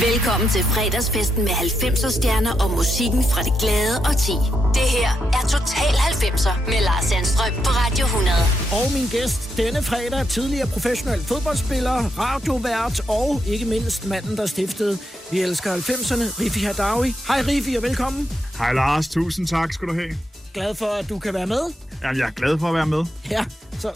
Velkommen til fredagsfesten med 90'er stjerner og musikken fra det glade og ti. Det her er Total 90'er med Lars Sandstrøm på Radio 100. Og min gæst denne fredag, tidligere professionel fodboldspiller, radiovært og ikke mindst manden, der stiftede Vi elsker 90'erne, Rifi Hadawi. Hej Rifi og velkommen. Hej Lars, tusind tak skal du have. Glad for, at du kan være med. Jamen, jeg er glad for at være med. Ja, så,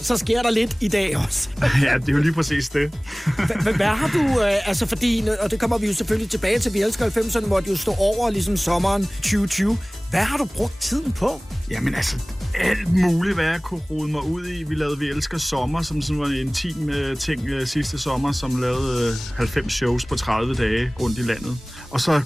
så sker der lidt i dag også. ja, det er jo lige præcis det. Hvad, hvad har du, øh, altså fordi, og det kommer vi jo selvfølgelig tilbage til, vi elsker 90'erne, hvor det jo står over ligesom sommeren 2020. Hvad har du brugt tiden på? Jamen altså, alt muligt, hvad jeg kunne rode mig ud i. Vi lavede Vi Elsker Sommer, som sådan var en intim uh, ting uh, sidste sommer, som lavede uh, 90 shows på 30 dage rundt i landet. Og så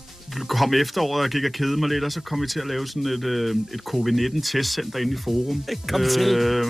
kom efteråret og gik og kede mig lidt, og så kom vi til at lave sådan et, øh, et covid-19-testcenter inde i Forum. Kom til. Øh,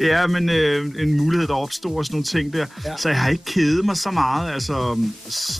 ja, men øh, en mulighed, der opstod og sådan nogle ting der. Ja. Så jeg har ikke kedet mig så meget. Altså,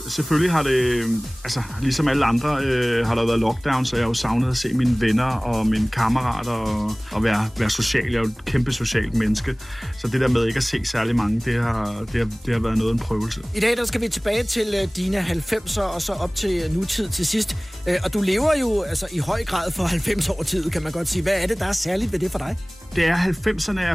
selvfølgelig har det, altså ligesom alle andre, øh, har der været lockdown, så jeg har jo savnet at se mine venner og mine kammerater og, og være, være social. Jeg er jo et kæmpe socialt menneske. Så det der med ikke at se særlig mange, det har, det har, det har været noget af en prøvelse. I dag der skal vi tilbage til uh, dine 90'er og så op til nu nutid til sidst. Øh, og du lever jo altså i høj grad for 90 år tid, kan man godt sige. Hvad er det, der er særligt ved det for dig? Det er, 90'erne er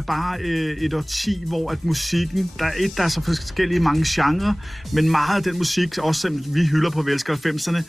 bare øh, et årti, hvor at musikken, der er et, der er så forskellige mange genrer, men meget af den musik, også som vi hylder på Velsker 90'erne,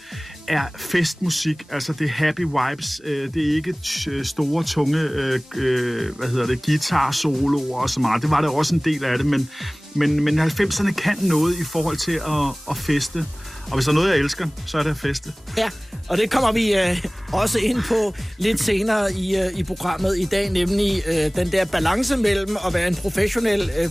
er festmusik, altså det er happy vibes, øh, det er ikke t- store, tunge, øh, øh, hvad hedder det, guitar soloer og så meget. Det var der også en del af det, men, men, men 90'erne kan noget i forhold til at, at feste. Og hvis der er noget, jeg elsker, så er det at feste. Ja, og det kommer vi øh, også ind på lidt senere i, øh, i programmet i dag, nemlig øh, den der balance mellem at være en professionel øh,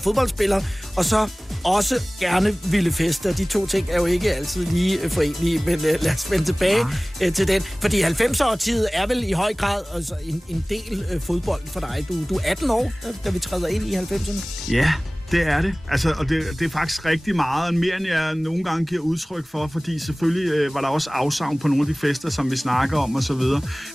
fodboldspiller, og så også gerne ville feste. De to ting er jo ikke altid lige øh, forenlige, men øh, lad os vende tilbage øh, til den. Fordi 90'er-årtiet er vel i høj grad altså, en, en del øh, fodbold for dig. Du, du er 18 år, da vi træder ind i 90'erne. Ja, det er det. Altså, og det, det er faktisk rigtig meget, mere end jeg nogle gange giver udtryk for, fordi selvfølgelig øh, var der også afsavn på nogle af de fester, som vi snakker om og så videre.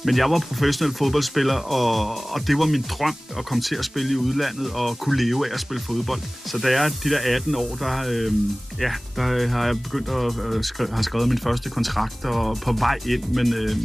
Men jeg var professionel fodboldspiller, og, og det var min drøm at komme til at spille i udlandet og kunne leve af at spille fodbold. Så da jeg er de der 18 år, der, øh, ja, der har jeg begyndt at øh, skrive, har skrevet min første kontrakt og på vej ind, men, øh,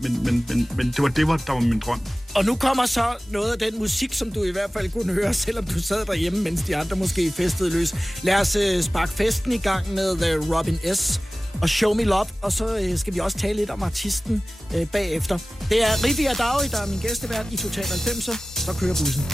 men, men, men, men det var det, var, der var min drøm. Og nu kommer så noget af den musik, som du i hvert fald kunne høre, selvom du sad derhjemme, mens de andre måske festede løs. Lad os uh, sparke festen i gang med uh, Robin S. og Show Me Love, og så uh, skal vi også tale lidt om artisten uh, bagefter. Det er Rivi Adawi, der er min gæstevært i Total 90'er. Så kører bussen.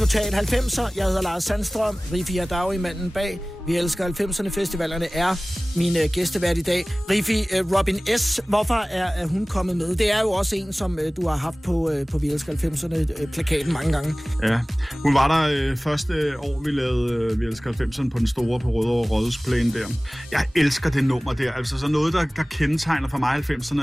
Total 90'er. Jeg hedder Lars Sandstrøm, Rifi Hadawi, manden bag. Vi elsker 90'erne. Festivalerne er min øh, gæstevært i dag. Rifi, øh, Robin S., hvorfor er, er hun kommet med? Det er jo også en, som øh, du har haft på, på Vi elsker 90'erne-plakaten mange gange. Ja, hun var der første år, vi lavede Vi elsker 90'erne på den store på Rødovre Rådhusplæne der. Jeg elsker det nummer der. Altså så noget, der, der kendetegner for mig 90'erne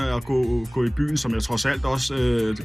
at gå, gå i byen, som jeg trods alt også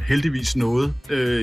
heldigvis nåede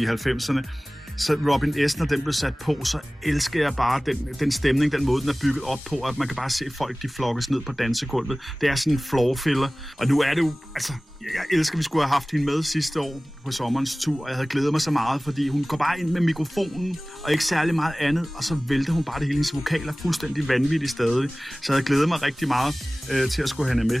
i 90'erne så Robin S., når den blev sat på, så elsker jeg bare den, den stemning, den måde, den er bygget op på, at man kan bare se folk, de flokkes ned på dansegulvet. Det er sådan en floor filler. Og nu er det jo, altså, jeg elsker, at vi skulle have haft hende med sidste år på sommerens tur, og jeg havde glædet mig så meget, fordi hun går bare ind med mikrofonen, og ikke særlig meget andet, og så vælter hun bare det hele. Hendes vokaler fuldstændig vanvittigt stadig. Så jeg havde glædet mig rigtig meget øh, til at skulle have hende med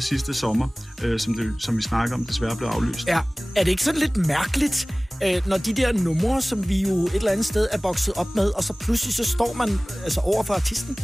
sidste sommer, øh, som, det, som vi snakker om, desværre blev aflyst. Ja, er det ikke sådan lidt mærkeligt, øh, når de der numre, som vi jo et eller andet sted er bokset op med, og så pludselig så står man altså over for artisten?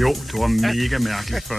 Jo, det var mega mærkeligt for,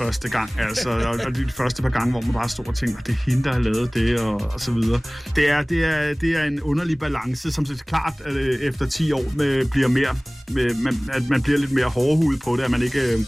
første gang, altså, og de første par gange, hvor man bare stod og tænkte, at det er hende, der har lavet det, og, og så videre. Det er, det, er, det er en underlig balance, som så klart at efter 10 år med, bliver mere, med, man, at man bliver lidt mere hårdhudet på det, at man ikke... Øh,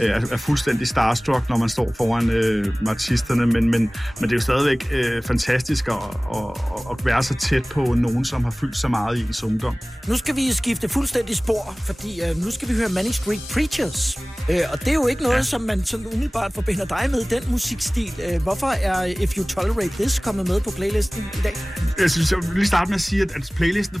Øh, er, er fuldstændig starstruck, når man står foran øh, artisterne, men, men, men det er jo stadigvæk øh, fantastisk at, at, at være så tæt på nogen, som har fyldt så meget i ens ungdom. Nu skal vi skifte fuldstændig spor, fordi øh, nu skal vi høre Manning Street Preachers, øh, og det er jo ikke noget, ja. som man sådan umiddelbart forbinder dig med, den musikstil. Øh, hvorfor er If You Tolerate This kommet med på playlisten i dag? Jeg synes, jeg vil lige starte med at sige, at, at playlisten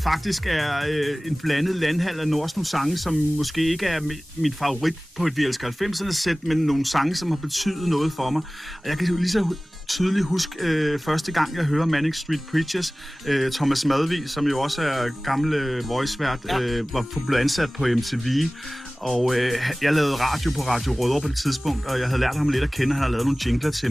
faktisk er øh, en blandet landhal af norske sange, som måske ikke er mit favorit på et Vi Elsker 90 90'erne-sæt, men nogle sange, som har betydet noget for mig. Og jeg kan jo lige så tydeligt huske øh, første gang, jeg hører Manic Street Preachers. Øh, Thomas Madvig, som jo også er gamle voicevært, ja. øh, var på, blev ansat på MTV. Og øh, jeg lavede radio på Radio Rødovre på det tidspunkt, og jeg havde lært ham lidt at kende. Han havde lavet nogle jingler til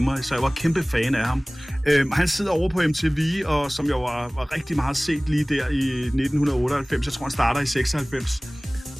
mig, så jeg var kæmpe fan af ham. Øh, han sidder over på MTV, og som jeg var, var rigtig meget set lige der i 1998. Jeg tror, han starter i 96.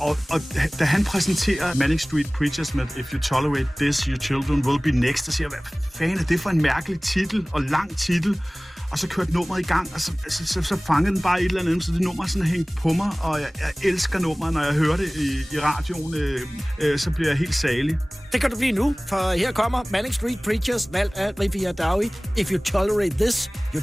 Og, og da han præsenterer Manic Street Preachers med If you tolerate this, your children will be next, så siger jeg, hvad fanden er det for en mærkelig titel og lang titel? Og så kørte nummeret i gang, og så, altså, så, så, så fangede den bare et eller andet, så det nummer sådan hængt på mig, og jeg, jeg elsker nummeret, når jeg hører det i, i radioen, øh, øh, så bliver jeg helt salig. Det kan du blive nu, for her kommer Manning Street Preachers, valgt af Rifia Dawi. If you tolerate this, your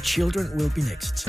children will be next.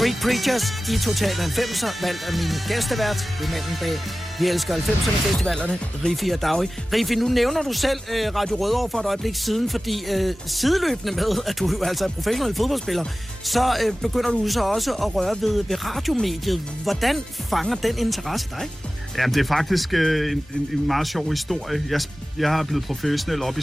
Street Preachers i Total 90'er, valgt af min gæstevært. Det er manden bag Vi elsker 90'erne festivalerne, Rifi og Dagi. Rifi, nu nævner du selv øh, Radio Rødovre for et øjeblik siden, fordi øh, sideløbende med, at du jo altså er professionel fodboldspiller, så øh, begynder du så også at røre ved, ved radiomediet. Hvordan fanger den interesse dig? Ja, det er faktisk øh, en, en, en meget sjov historie. Jeg, jeg har blevet professionel op i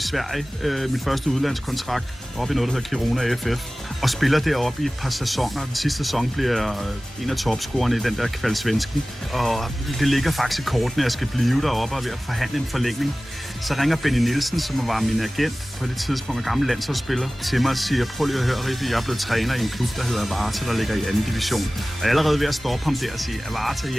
Sverige. Øh, min første udlandskontrakt op i noget, der hedder Kiruna FF. Og spiller deroppe i et par sæsoner. Den sidste sæson bliver jeg en af topscorerne i den der kvaldsvensken. Og det ligger faktisk i kortene, at jeg skal blive deroppe og ved at forhandle en forlængning. Så ringer Benny Nielsen, som var min agent på det tidspunkt, en gammel landsholdsspiller, til mig og siger, prøv lige at høre, Riffi, jeg er blevet træner i en klub, der hedder Avarta, der ligger i anden division. Og jeg er allerede ved at stoppe ham der og sige, Avarta i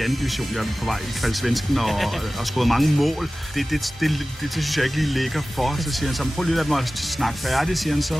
anden division, jeg er på vej i kvaldsvensken og, og skåret mange mål. Det, det, det, det, det, synes jeg ikke lige ligger for. Så siger han så, prøv lige at mig snakke færdig, siger han så.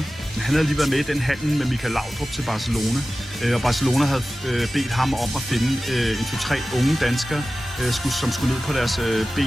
Han havde lige været med i den handel med Michael Laudrup til Barcelona. Øh, og Barcelona havde øh, bedt ham om at finde øh, en to-tre unge danskere, som skulle ned på deres B,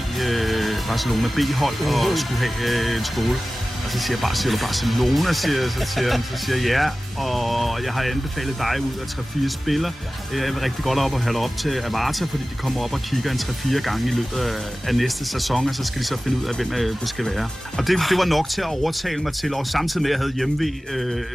Barcelona B-hold og skulle have en skole. Og så siger jeg bare, siger du Barcelona, siger, så siger han, så siger jeg ja, og jeg har anbefalet dig ud af 3-4 spillere. Jeg vil rigtig godt op og have op til Avarta, fordi de kommer op og kigger en 3-4 gange i løbet af næste sæson, og så skal de så finde ud af, hvem det skal være. Og det, det var nok til at overtale mig til, og samtidig med, at jeg havde hjemve øh,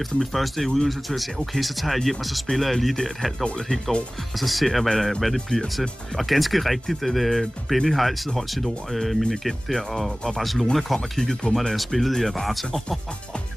efter mit første uddannelse, så jeg sagde, okay, så tager jeg hjem, og så spiller jeg lige der et halvt år eller et helt år, og så ser jeg, hvad, hvad det bliver til. Og ganske rigtigt, at øh, Benny har altid holdt sit ord, øh, min agent der, og, og Barcelona kom og kiggede på mig, da jeg spillede i Avarta.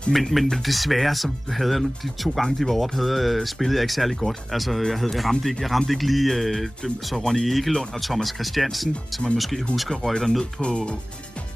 Men, men desværre, så havde jeg de to gange, de var oppe, havde øh, spillet jeg ikke særlig godt. Altså, jeg, havde, jeg, ramte, ikke, jeg ramte ikke lige øh, dem, så Ronny Egelund og Thomas Christiansen, som man måske husker, røg der ned på,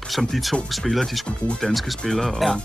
som de to spillere, de skulle bruge, danske spillere. Og, ja. Og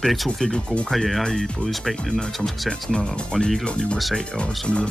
begge to fik jo gode karriere i både i Spanien og Thomas Christiansen og Ronny Egelund i USA og så videre.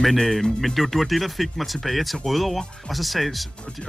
Men, øh, men det, var, det var det, der fik mig tilbage til Rødovre. Og så sagde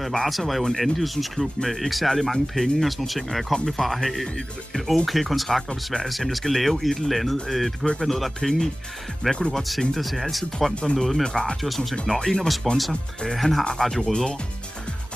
Varta var jo en anden divisionsklub med ikke særlig mange penge og sådan nogle ting, og jeg kom med fra at have et, et okay kontrakt op i Sverige, så jeg skal lave et eller andet. Øh, det behøver ikke være noget, der er penge i. Hvad kunne du godt tænke dig? Så jeg har altid drømt om noget med radio og sådan noget. Nå, en af vores sponsor, øh, han har Radio Rødovre.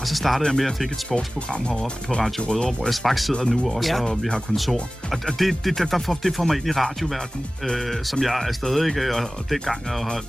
Og så startede jeg med at fik et sportsprogram heroppe på Radio Rødovre, hvor jeg faktisk sidder nu også, ja. og vi har kontor. Og det, det, der får, det får mig ind i radioverdenen, øh, som jeg er stadig, og, og dengang, og har,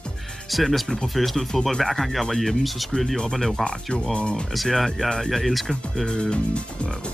selvom jeg spiller professionel fodbold, hver gang jeg var hjemme, så skulle jeg lige op og lave radio. Og, altså, jeg, jeg, jeg elsker øh,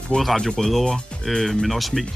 både Radio Rødovre, øh, men også med.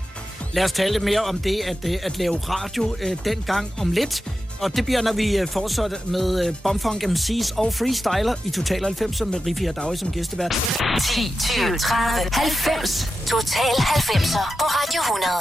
Lad os tale lidt mere om det at, øh, at lave radio øh, dengang om lidt. Og det bliver, når vi øh, fortsætter med uh, Bumfunk MC's og Freestyler i Total 90 med Riffi Hadawi som gæstevært. 10, 20, 30, 90. Total 90'er på Radio 100.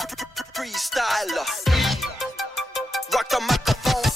Freestyler. Rock the microphone.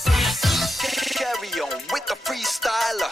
Carry on with the freestyler.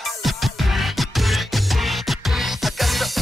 Rock the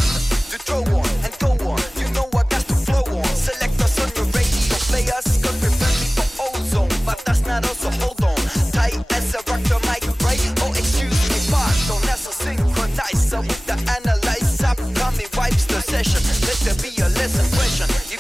microphone.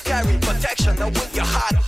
Carry on with the freestyler.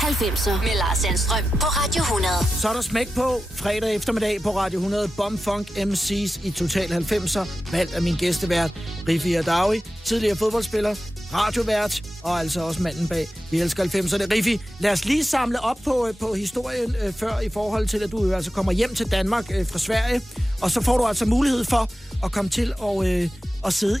90'er med Lars Sandstrøm på Radio 100. Så er der smæk på fredag eftermiddag på Radio 100. Bomfunk MC's i Total 90'er. Valgt af min gæstevært, Rifi Adawi. Tidligere fodboldspiller, radiovært og altså også manden bag Vi elsker 90'erne. Rifi, lad os lige samle op på, øh, på historien øh, før i forhold til, at du altså kommer hjem til Danmark øh, fra Sverige. Og så får du altså mulighed for at komme til og, øh, at sidde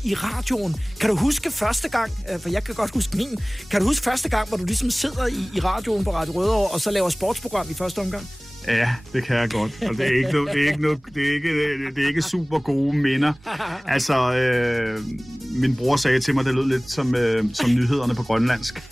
i radioen. Kan du huske første gang, øh, for jeg kan godt huske min, kan du huske første gang, hvor du ligesom sidder i, i radioen på Radio Rødovre, og så laver sportsprogram i første omgang? Ja, det kan jeg godt. Og det er ikke, det er ikke, det er ikke, det er ikke super gode minder. Altså, øh, min bror sagde til mig, det lød lidt som, øh, som nyhederne på grønlandsk.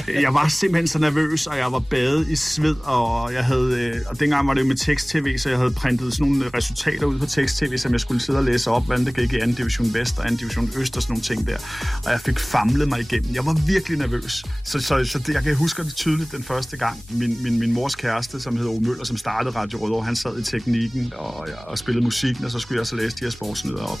Jeg var simpelthen så nervøs, og jeg var badet i sved, og jeg havde, øh, og dengang var det jo med tekst-tv, så jeg havde printet sådan nogle øh, resultater ud på tekst-tv, som jeg skulle sidde og læse op, hvordan det gik i 2. division Vest og 2. division Øst og sådan nogle ting der. Og jeg fik famlet mig igennem. Jeg var virkelig nervøs. Så, så, så det, jeg kan huske det tydeligt den første gang. Min, min, min mors kæreste, som hedder Ove Møller, som startede Radio Rødovre, han sad i teknikken og, og spillede musikken, og så skulle jeg så læse de her sportsnyder op.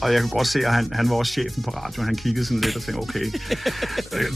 Og jeg kunne godt se, at han, han var også chefen på radioen. Han kiggede sådan lidt og tænkte, okay,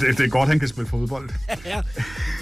det, det er godt, han kan spille fodbold. ja.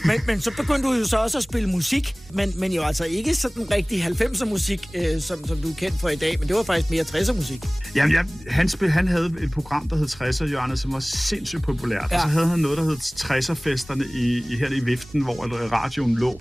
men, men så begyndte du jo så også at spille musik, men, men jo altså ikke sådan rigtig 90'er musik, øh, som, som du er kendt for i dag, men det var faktisk mere 60'er musik. Jamen, jeg, han, spil, han havde et program, der hed 60'er Hjørnet, som var sindssygt populært. Ja. Og så havde han noget, der hed 60'er-festerne i, i, her i Viften, hvor radioen lå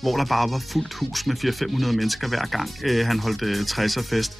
hvor der bare var fuldt hus med 400-500 mennesker hver gang, øh, han holdt øh, 60'er-fest.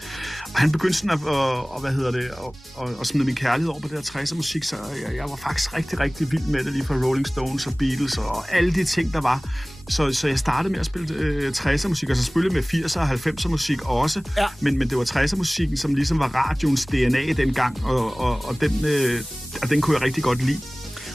Og han begyndte sådan at, og, og, hvad hedder det, og, og, og smide min kærlighed over på det her 60'er-musik, så jeg, jeg var faktisk rigtig, rigtig vild med det, lige fra Rolling Stones og Beatles og alle de ting, der var. Så, så jeg startede med at spille øh, 60'er musik, og så selvfølgelig med 80'er og 90'er musik også. Ja. Men, men det var 60'er musikken, som ligesom var radioens DNA dengang, og, og, og, den, øh, og den kunne jeg rigtig godt lide.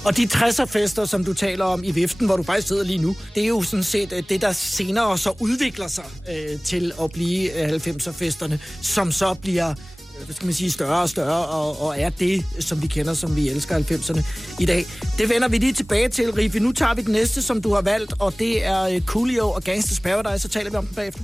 Og de 60'er-fester, som du taler om i viften, hvor du faktisk sidder lige nu, det er jo sådan set øh, det, der senere så udvikler sig øh, til at blive øh, 90'er-festerne, som så bliver øh, hvad skal man sige, større og større, og, og er det, som vi kender, som vi elsker 90'erne i dag. Det vender vi lige tilbage til, Rifi. Nu tager vi den næste, som du har valgt, og det er Coolio og Gangsters Paradise, så taler vi om den bagefter.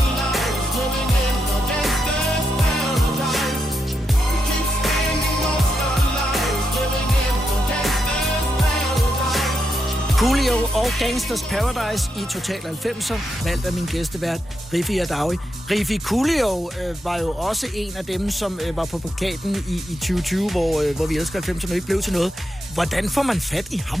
Coolio og Gangsters Paradise i Total 90'er, valgt af min gæstevært, Rifi Adawi. Rifi Coolio øh, var jo også en af dem, som øh, var på plakaten i, i 2020, hvor, øh, hvor vi elsker 90'erne ikke blev til noget. Hvordan får man fat i ham?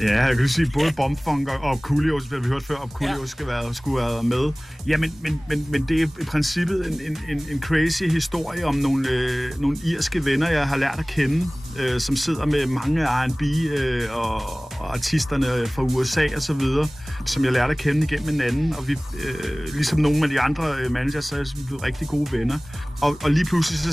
Ja, jeg kan sige, både Bombfunk og, Coolio, som vi hørte før, og Coolio ja. skal være, skulle være med. Ja, men, men, men, men det er i princippet en, en, en, en crazy historie om nogle, øh, nogle irske venner, jeg har lært at kende, øh, som sidder med mange R&B øh, og, og artisterne fra USA og så videre, som jeg lærte at kende igennem en anden. Og vi, øh, ligesom nogle af de andre øh, managers, så er vi blevet rigtig gode venner. Og, og lige pludselig så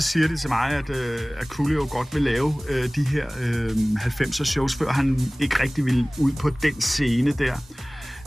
siger de til mig, at, øh, at Coolio godt vil lave øh, de her øh, 90'er shows, før han ikke rigtig ville ud på den scene der.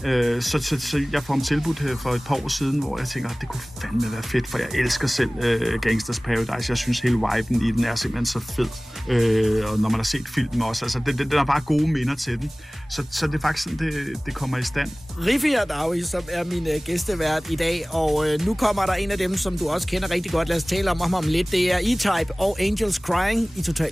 Øh, så, så, så jeg får ham tilbudt her for et par år siden, hvor jeg tænker, at det kunne fandme være fedt, for jeg elsker selv øh, Gangsters Paradise. Jeg synes, hele viben i den er simpelthen så fed. Øh, og når man har set filmen også, altså den, den, den har bare gode minder til den. Så, så det er faktisk sådan, det, det kommer i stand. Riffi Ardawi, som er min øh, gæstevært i dag, og øh, nu kommer der en af dem, som du også kender rigtig godt. Lad os tale om ham om lidt. Det er E-Type og Angels Crying i Total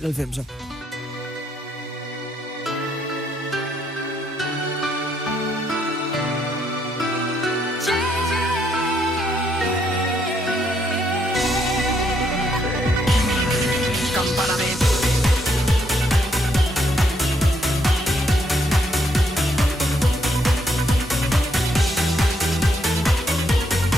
90'er.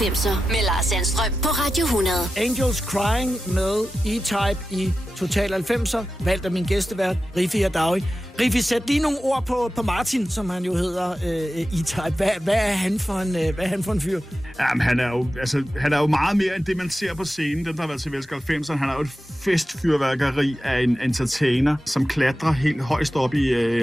90'er med Lars Sandstrøm på Radio 100. Angels Crying med E-Type i Total 90'er, valgt af min gæstevært, Riffi Ardawi. Riffi, sæt lige nogle ord på, på Martin, som han jo hedder, øh, i type. Hvad, hvad, er han for en, øh, hvad er han for en fyr? Jamen, han er, jo, altså, han er jo meget mere end det, man ser på scenen. Den, der har været til Velsker 90'erne. Han er jo et festfyrværkeri af en entertainer, som klatrer helt højst op i øh,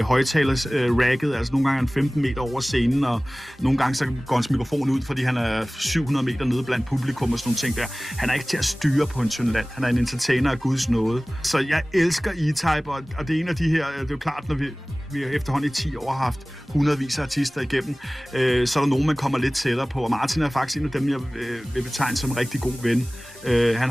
højtalers øh, racket. Altså nogle gange er han 15 meter over scenen, og nogle gange så går hans mikrofon ud, fordi han er 700 meter nede blandt publikum og sådan nogle ting der. Han er ikke til at styre på en tynd land. Han er en entertainer af Guds nåde. Så jeg elsker E-Type, og, og det er en af de her, øh, det er jo klart, når vi, vi efterhånden i 10 år haft hundredvis af artister igennem, øh, så er der nogen, man kommer lidt tættere på. Og Martin er faktisk en af dem, jeg øh, vil betegne som en rigtig god ven. Øh, han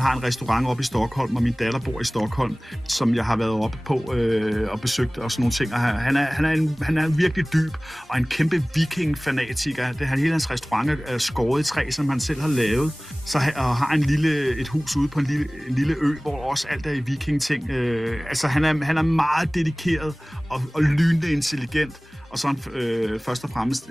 har en restaurant oppe i Stockholm, og min datter bor i Stockholm, som jeg har været oppe på øh, og besøgt og sådan nogle ting. Og han, han, er, han, er en, han er virkelig dyb og en kæmpe viking-fanatiker. Det, han, hele hans restaurant er skåret i træ, som han selv har lavet. Så og har en lille, et hus ude på en lille, en lille ø, hvor også alt er i viking-ting. Øh, altså, han er, han er meget dedikeret og, og lynende intelligent og så er han øh, først og fremmest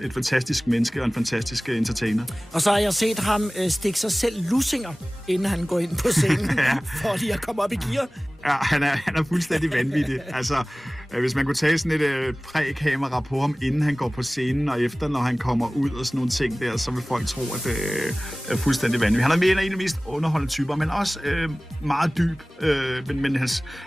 et fantastisk menneske og en fantastisk øh, entertainer. Og så har jeg set ham øh, stikke sig selv lussinger, inden han går ind på scenen, ja. for lige at komme op i gear. Ja, han er, han er fuldstændig vanvittig. Altså, hvis man kunne tage sådan et øh, præ-kamera på ham, inden han går på scenen, og efter, når han kommer ud og sådan nogle ting der, så vil folk tro, at det øh, er fuldstændig vanvittigt. Han er mere en af de mest underholdende typer, men også øh, meget dyb. Øh, men, men hans,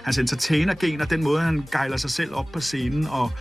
hans entertainer-gen og den måde, han gejler sig selv op på scenen, og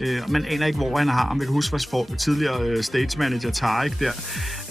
øh, man aner ikke, hvor han har ham. Jeg kan huske vores for, tidligere øh, stage manager, Tarek, der.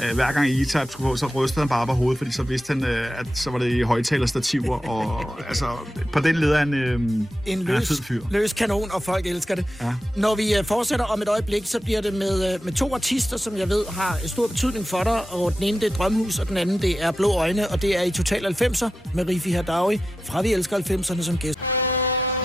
Øh, hver gang E-Type skulle på, så rystede han bare på hovedet, fordi så vidste han, øh, at så var det i højtalerstativer, og altså, på den leder han, øh, En han er en løs, fed fyr. løs kanon, og folk elsker det. Ja. Når vi øh, fortsætter om et øjeblik, så bliver det med, øh, med to artister, som jeg ved har stor betydning for dig. Og den ene det er Drømhus, og den anden det er Blå Øjne, og det er i Total 90'er med Rifi Hardawi fra Vi Elsker 90'erne som gæst.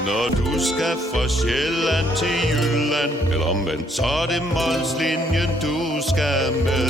Når du skal fra Sjælland til Jylland Eller omvendt, så er det Molslinjen, du skal med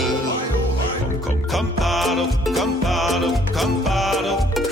Kom, kom, kom, bado, kom, bado, kom, bado.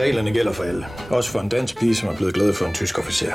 Reglerne gælder for alle. Også for en dansk pige, som er blevet glad for en tysk officer.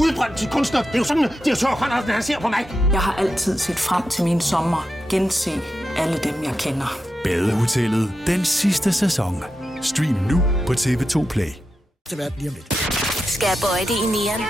Udbrændt til kunstner. Det er jo sådan, direktør Conradsen, han ser på mig. Jeg har altid set frem til min sommer. Gense alle dem, jeg kender. Badehotellet den sidste sæson. Stream nu på TV2 Play. Til hvert lige om lidt. Skal det i nieren?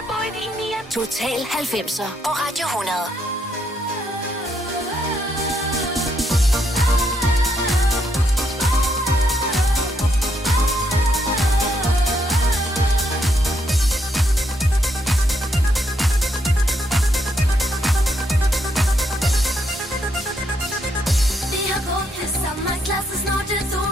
Total 90'er på Radio 100.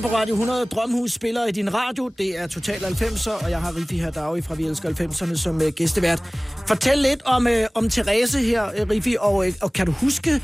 Fredag på Radio 100, Drømhus spiller i din radio. Det er Total 90'er, og jeg har Riffi Hadaoui fra Vi Elsker 90'erne som uh, gæstevært. Fortæl lidt om, uh, om Therese her, uh, Riffi, og, uh, og kan du huske,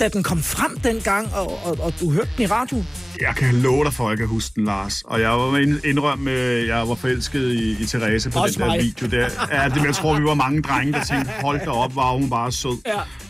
da den kom frem dengang, og, og, og du hørte den i radio? Jeg kan love dig for, at jeg kan huske den, Lars. Og jeg var ind- indrømme, at jeg var forelsket i, i Therese på Også den der mig. video der. Ja, det, jeg tror, vi var mange drenge, der tænkte, hold da op, var hun bare sød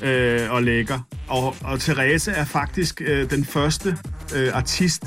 ja. øh, og lækker. Og, og Therese er faktisk øh, den første øh, artist,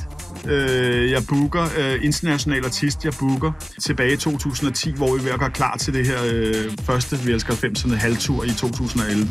øh, jeg booker, øh, international artist, jeg booker, tilbage i 2010, hvor vi er ved at gøre klar til det her øh, første Vi Elsker 90'erne halvtur i 2011.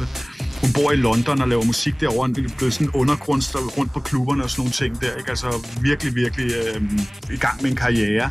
Hun bor i London og laver musik derovre. Hun er blevet sådan undergrunds rundt på klubberne og sådan nogle ting der. Ikke? Altså virkelig, virkelig øh, i gang med en karriere.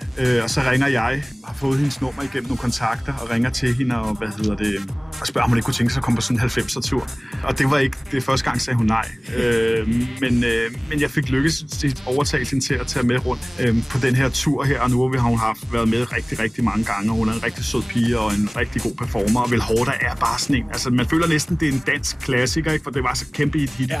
Øh, og så ringer jeg, har fået hendes nummer igennem nogle kontakter, og ringer til hende og, hvad hedder det, og spørger, om hun ikke kunne tænke sig at komme på sådan en 90'er-tur. Og det var ikke det første gang, sagde hun nej. Øh, men, øh, men jeg fik lykkes til overtale hende til at tage med rundt øh, på den her tur her, og nu har hun haft været med rigtig, rigtig mange gange, og hun er en rigtig sød pige og en rigtig god performer, og Vel Hårda er bare sådan en, altså man føler næsten, det er en dansk klassiker, ikke? for det var så kæmpe et hit ja, i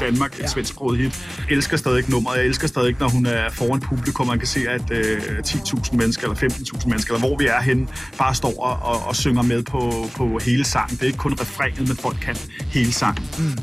Danmark, et ja. svensksproget hit. Jeg elsker stadig nummeret, jeg elsker stadig, når hun er foran publikum, man kan se, at øh, 10.000 mennesker, eller 15.000 mennesker, eller hvor vi er henne, bare står og, og, og synger med på, på hele sangen. Det er ikke kun refrænet, men folk kan hele sangen. Mm.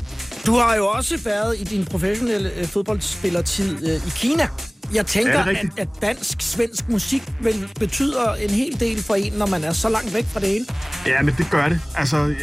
Du har jo også været i din professionelle øh, fodboldspillertid øh, i Kina. Jeg tænker, er at, at dansk-svensk musik vel betyder en hel del for en, når man er så langt væk fra det hele. Ja, men det gør det. Altså,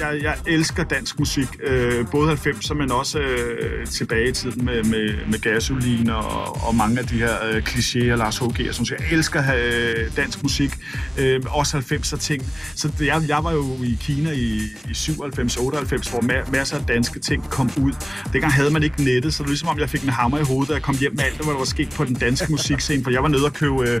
jeg, jeg elsker dansk musik. Øh, både 90'er, men også øh, tilbage i tiden med, med, med gasolin og, og mange af de her øh, klichéer, Lars H.G. og sådan noget. Jeg elsker øh, dansk musik. Øh, også 90'er ting. Så det, jeg, jeg var jo i Kina i, i 97, 98, hvor ma- masser af danske ting kom ud. Dengang havde man ikke nettet, så det var ligesom om jeg fik en hammer i hovedet, da jeg kom hjem med alt, hvad der var sket på den danske musikscene. For jeg var nede og købe øh,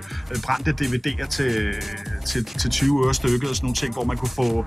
brændte DVD'er til, til, til 20 øre stykket og sådan nogle ting, hvor man kunne få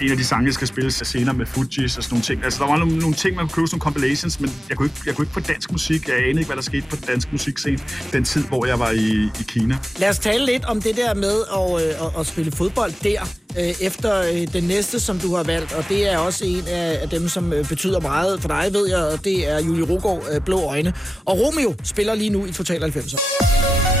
en af de sange, der skal spille senere med Fujis og sådan nogle ting. Altså, der var nogle, nogle ting, man kunne købe, sådan nogle compilations, men jeg kunne, ikke, jeg kunne ikke få dansk musik. Jeg anede ikke, hvad der skete på den danske musikscene den tid, hvor jeg var i, i Kina. Lad os tale lidt om det der med at, øh, at, at spille fodbold der, øh, efter øh, den næste, som du har valgt, og det er også en af, dem, som øh, betyder meget for dig, ved jeg, og det er Julie Rugård, Blå Øjne. Og Romeo spiller lige nu i Total 90'er.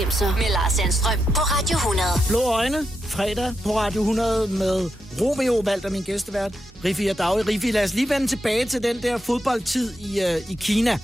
90'er med Lars Sandstrøm på Radio 100. Blå øjne, fredag på Radio 100 med Romeo, valgt af min gæstevært, Riffi og Dag. Riffi, lad os lige vende tilbage til den der fodboldtid i, uh, i Kina.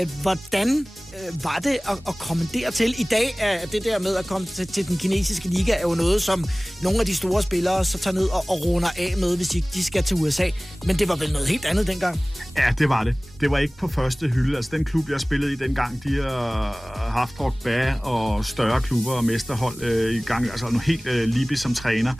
Uh, hvordan uh, var det at, at komme dertil? I dag er det der med at komme til, til den kinesiske liga er jo noget, som nogle af de store spillere så tager ned og, og runder af med, hvis ikke de skal til USA. Men det var vel noget helt andet dengang? Ja, det var det. Det var ikke på første hylde. Altså, den klub, jeg spillede i dengang, de har haft Drogba og større klubber og mesterhold øh, i gang. Altså, nu helt øh, Libi som træner.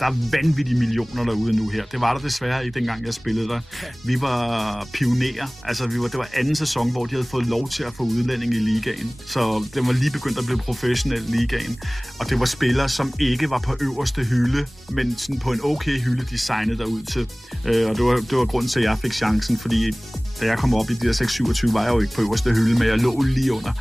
Der er vanvittige millioner derude nu her. Det var der desværre ikke dengang, jeg spillede der. Vi var pionerer. Altså, vi var, det var anden sæson, hvor de havde fået lov til at få udlænding i ligaen. Så den var lige begyndt at blive professionel ligaen. Og det var spillere, som ikke var på øverste hylde, men sådan på en okay hylde, de signede derud til. Øh, og det var, det var grunden til, at jeg fik chancen, fordi da jeg kom op i de der 6-27, var jeg jo ikke på øverste hylde, men jeg lå lige under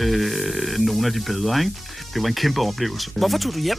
øh, nogle af de bedre. Ikke? Det var en kæmpe oplevelse. Hvorfor tog du hjem?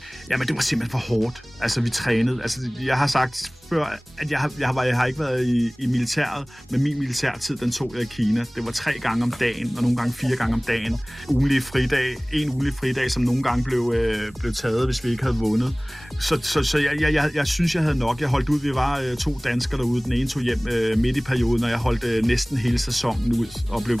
Jamen, det var simpelthen for hårdt. Altså, vi trænede. Altså, jeg har sagt før, at jeg har, jeg har, jeg har ikke været i, i militæret, men min militærtid, den tog jeg i Kina. Det var tre gange om dagen, og nogle gange fire gange om dagen. Ugenlig fridag, en ugenlig fridag, som nogle gange blev, øh, blev taget, hvis vi ikke havde vundet. Så, så, så jeg, jeg, jeg, jeg synes, jeg havde nok. Jeg holdt ud. Vi var øh, to danskere derude. Den ene tog hjem øh, midt i perioden, og jeg holdt øh, næsten hele sæsonen ud og blev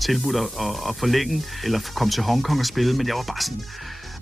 tilbudt at, at, at forlænge, eller komme til Hongkong og spille, men jeg var bare sådan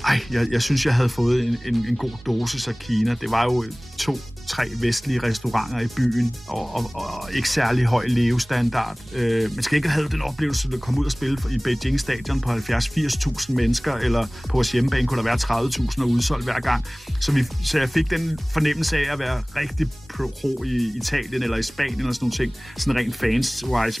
ej, jeg, jeg synes, jeg havde fået en, en, en god dosis af Kina. Det var jo to, tre vestlige restauranter i byen, og, og, og ikke særlig høj levestandard. Øh, man skal ikke have den oplevelse at komme ud og spille i Beijing Stadion på 70-80.000 mennesker, eller på vores hjemmebane kunne der være 30.000 og udsolgt hver gang. Så, vi, så jeg fik den fornemmelse af at være rigtig pro i Italien eller i Spanien eller sådan nogle ting. Sådan rent fans-wise.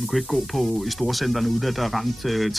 Vi kunne ikke gå på i storcenterne ude, der rent øh,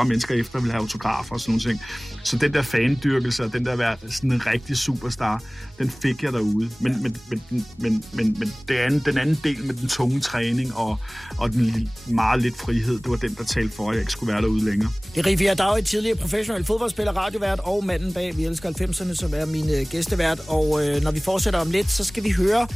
30-40 mennesker efter ville have autografer og sådan nogle ting. Så den der fandyrkelse og den der være sådan en rigtig superstar, den fik jeg derude. Men, men, men, men, men, men det anden, den anden del med den tunge træning og, og den meget lidt frihed, det var den, der talte for, at jeg ikke skulle være derude længere. Det er Rivia Dag, tidligere professionel fodboldspiller, radiovært og manden bag Vi elsker 90'erne, som er min øh, gæstevært. Og øh, når vi fortsætter om lidt, så skal vi høre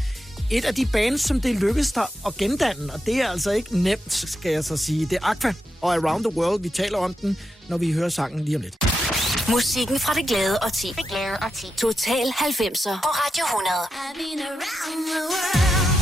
et af de bands, som det lykkedes dig at gendanne. Og det er altså ikke nemt, skal jeg så sige. Det er Aqua og Around the World. Vi taler om den, når vi hører sangen lige om lidt. Musikken fra det glade og ti. Total 90'er på Radio 100. I've been around the world.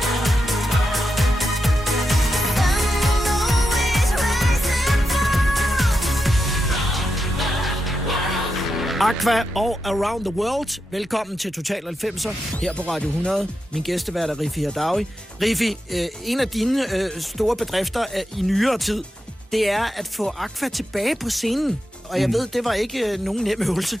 Aqua og Around the World. Velkommen til Total 90'er her på Radio 100. Min gæstevært er Rifi Hadawi. Rifi, øh, en af dine øh, store bedrifter øh, i nyere tid, det er at få Aqua tilbage på scenen. Og jeg Mm. ved, det var ikke øh, nogen nem øvelse.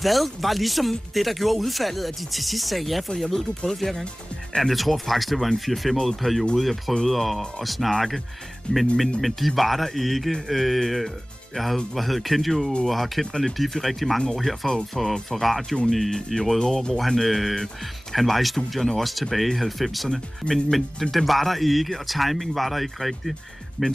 Hvad var ligesom det, der gjorde udfaldet, at de til sidst sagde ja? For jeg ved, du prøvede flere gange. Jamen, jeg tror faktisk, det var en 4-5-årig periode, jeg prøvede at, at snakke. Men, men, men de var der ikke. Øh, jeg havde, hvad hedder, kendte jo og har kendt René Diff i rigtig mange år her for, for, for radioen i, i Rødovre, hvor han, øh, han var i studierne også tilbage i 90'erne. Men, men den, den var der ikke, og timing var der ikke rigtigt. Men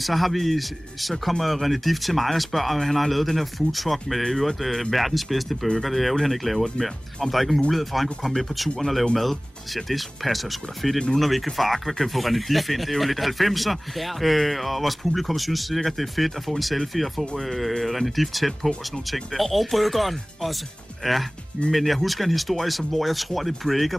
så har vi, så kommer René Diff til mig og spørger, om han har lavet den her food truck med øvrigt øh, verdens bedste burger. Det er ærgerligt, han ikke laver den mere. Om der ikke er mulighed for, at han kunne komme med på turen og lave mad. Så siger det passer sgu da fedt ind. Nu når vi ikke kan få Aqua, kan vi få René Diff ind. Det er jo lidt 90'er. Ja. Øh, og vores publikum synes sikkert, det er fedt at få en selfie og få øh, René Diff tæt på og sådan nogle ting der. Og, og burgeren også. Ja, men jeg husker en historie, som, hvor jeg tror, det breaker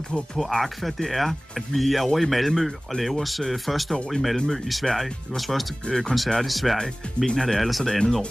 på, på Aqua, det er, at vi er over i Malmø og laver vores øh, første år i Malmø i Sverige. Det var vores første øh, koncert i Sverige, mener jeg det er, eller så det andet år.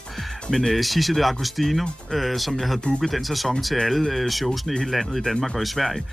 Men øh, Sisse de Agostino, øh, som jeg havde booket den sæson til alle øh, showsene i hele landet i Danmark og i Sverige,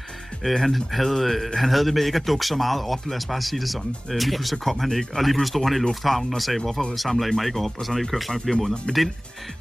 øh, han, havde, øh, han havde det med ikke at dukke så meget op, lad os bare sige det sådan. Øh, lige pludselig så kom han ikke, og lige pludselig stod han i lufthavnen og sagde, hvorfor samler I mig ikke op? Og så har han ikke kørt fra i flere måneder. Men det er, en,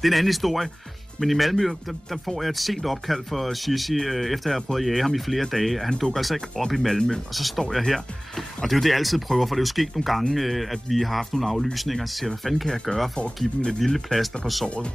det er en anden historie. Men i Malmø, der, der får jeg et sent opkald for Shishi, øh, efter jeg har prøvet at jage ham i flere dage. at Han dukker altså ikke op i Malmø, og så står jeg her. Og det er jo det, jeg altid prøver, for det er jo sket nogle gange, øh, at vi har haft nogle aflysninger. Så siger hvad fanden kan jeg gøre for at give dem et lille plaster på såret?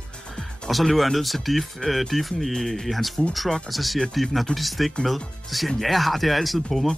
Og så løber jeg ned til Diff, øh, Diffen i, i hans food truck, og så siger Diffen, har du dit stik med? Så siger han, ja, jeg har det, jeg altid på mig.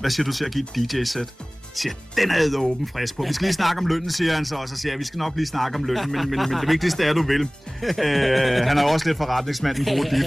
Hvad siger du til at give et DJ-sæt? Siger, den er jeg åben frisk på. Vi skal lige snakke om lønnen, siger han så, og så siger jeg, vi skal nok lige snakke om lønnen, men, men, men det vigtigste er, at du vil. Øh, han er også lidt forretningsmand, den gode Diff.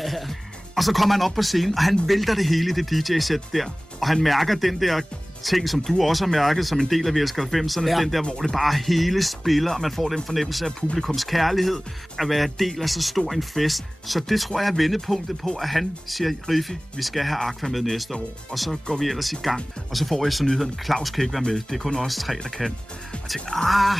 Og så kommer han op på scenen, og han vælter det hele det DJ-sæt der. Og han mærker den der ting, som du også har mærket som en del af Vi elsker 90'erne, Ja. den der, hvor det bare hele spiller, og man får den fornemmelse af publikums kærlighed, at være del af så stor en fest. Så det tror jeg er vendepunktet på, at han siger, Riffi, vi skal have Aqua med næste år. Og så går vi ellers i gang. Og så får jeg så nyheden, Claus kan ikke være med. Det er kun os tre, der kan. Og jeg tænkte, ah,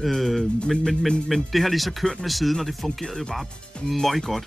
øh, men, men, men, men det har lige så kørt med siden, og det fungerede jo bare møg godt.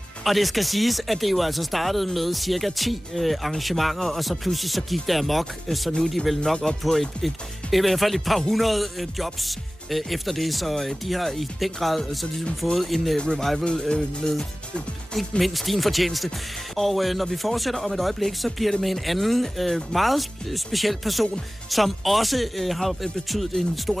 Og det skal siges, at det jo altså startede med cirka 10 øh, arrangementer, og så pludselig så gik det amok, øh, så nu er de vel nok op på et, et, i hvert fald et par hundrede øh, jobs øh, efter det, så øh, de har i den grad altså, ligesom fået en øh, revival øh, med øh, ikke mindst din fortjeneste. Og øh, når vi fortsætter om et øjeblik, så bliver det med en anden øh, meget speciel person, som også øh, har øh, betydet en stor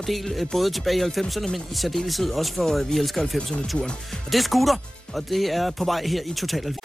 del, øh, både tilbage i 90'erne, men i særdeleshed også for øh, Vi elsker 90'erne-turen. Og det er Scooter, og det er på vej her i Total 90.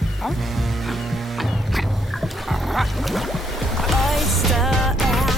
Oyster er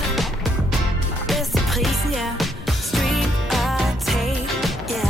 bedst til prisen, ja. Stream og tag, ja.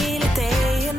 Hele dagen.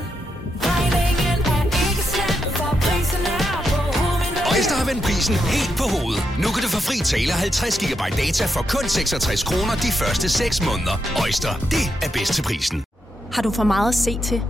Regningen er ikke slem, for prisen er på hovedet. Øjster har vendt prisen helt på hovedet. Nu kan du få fri tale 50 GB data for kun 66 kroner de første 6 måneder. Øjster, det er bedst til prisen. Har du for meget at se til?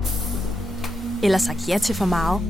Eller sagt ja til for meget?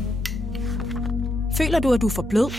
Føler du, at du er for blød?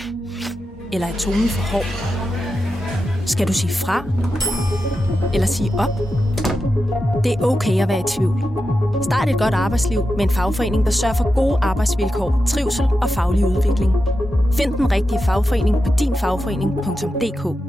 Eller er tonen for hård? Skal du sige fra? Eller sige op? Det er okay at være i tvivl. Start et godt arbejdsliv med en fagforening, der sørger for gode arbejdsvilkår, trivsel og faglig udvikling. Find den rigtige fagforening på dinfagforening.dk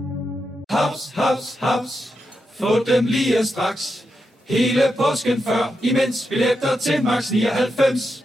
Haps, haps, haps. Få dem lige straks. Hele påsken før, imens billetter til max 99.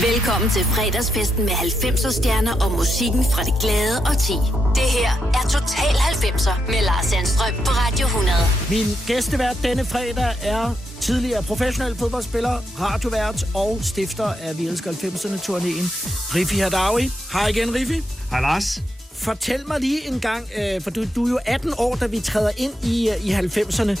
Velkommen til fredagsfesten med 90'er stjerner og musikken fra det glade og ti. Det her er Total 90'er med Lars Sandstrøm på Radio 100. Min gæstevært denne fredag er tidligere professionel fodboldspiller, radiovært og stifter af Vi Elsker 90'erne turnéen, Rifi Hadawi. Hej igen, Rifi. Hej Lars. Fortæl mig lige en gang, øh, for du, du er jo 18 år, da vi træder ind i, øh, i 90'erne.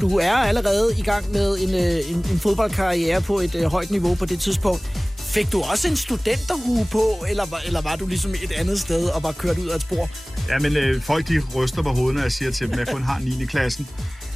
Du er allerede i gang med en, øh, en, en fodboldkarriere på et øh, højt niveau på det tidspunkt. Fik du også en studenterhue på, eller, var- eller var du ligesom et andet sted og var kørt ud af et spor? Ja, men øh, folk de ryster på hovedet, når jeg siger til dem, at jeg kun har 9. klassen.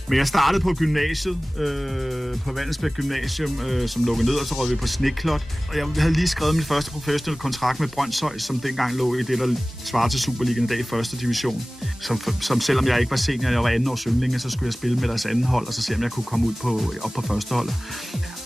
Men jeg startede på gymnasiet, øh, på Vandelsbæk Gymnasium, øh, som lukkede ned, og så rød vi på Snikklot. Og jeg havde lige skrevet min første professionelle kontrakt med Brøndshøj, som dengang lå i det, der svarer til Superligaen i dag i første division. Som, som selvom jeg ikke var senior, jeg var anden års yndlinge, så skulle jeg spille med deres anden hold, og så se, om jeg kunne komme ud på, op på første hold.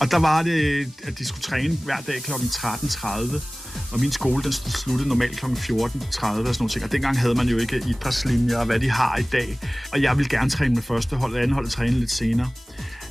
Og der var det, at de skulle træne hver dag kl. 13.30. Og min skole, den sluttede normalt kl. 14.30 og sådan nogle ting. Og dengang havde man jo ikke idrætslinjer, og hvad de har i dag. Og jeg ville gerne træne med første hold, og anden hold træne lidt senere.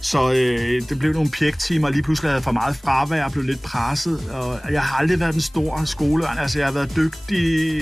Så øh, det blev nogle pjektimer, og lige pludselig havde jeg for meget fravær og blev lidt presset. Og jeg har aldrig været den store skoleørn. Altså, jeg har været dygtig.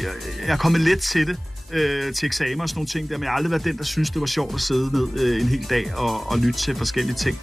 Jeg er kommet lidt til det øh, til eksamen og sådan nogle ting der, men jeg har aldrig været den, der synes, det var sjovt at sidde ned øh, en hel dag og, og lytte til forskellige ting.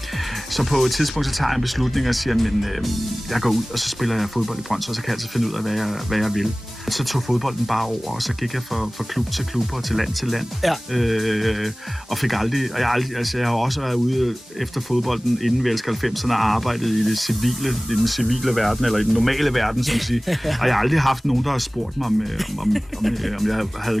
Så på et tidspunkt, så tager jeg en beslutning og siger, men øh, jeg går ud, og så spiller jeg fodbold i Brøndshøj, og så kan jeg altid finde ud af, hvad jeg, hvad jeg vil. Så tog fodbolden bare over, og så gik jeg fra, fra klub til klub og til land til land. Ja. Øh, og fik aldrig, og jeg, har aldrig, altså jeg har også været ude efter fodbolden, inden vi elsker 90'erne, og arbejdet i, det civile, i den civile verden, eller i den normale verden, som siger. Og jeg har aldrig haft nogen, der har spurgt mig, om, øh, om, om, om, øh, om jeg havde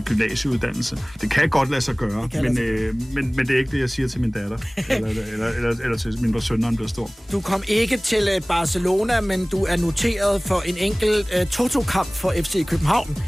gymnasieuddannelse. Det kan godt lade sig gøre, men, lade sig øh, men, men det er ikke det, jeg siger til min datter, eller, eller, eller, eller til min søn, når han bliver stor. Du kom ikke til øh, Barcelona, men du er noteret for en enkelt uh, Toto-kamp for FC København.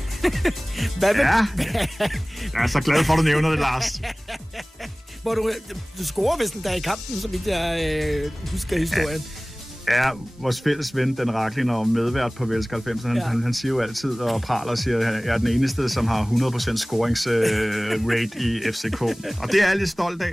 Hvad med, Ja. Jeg er så glad for, at du nævner det, Lars. hvor du, du scorer vist en dag i kampen, så vidt jeg øh, husker historien. Ja, vores fælles ven, Dan Raklin, og medvært på Velsk 90, han, Ja. han, han siger jo altid og praler og siger, at jeg er den eneste, som har 100% scorings-rate rate i FCK. Og det er jeg lidt stolt af.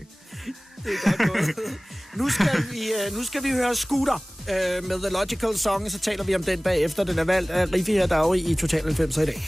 Nu skal vi, øh, nu skal vi høre Scooter øh, med The Logical Song, så taler vi om den bagefter. Den er valgt af Riffi her Dag i Total 90 i dag.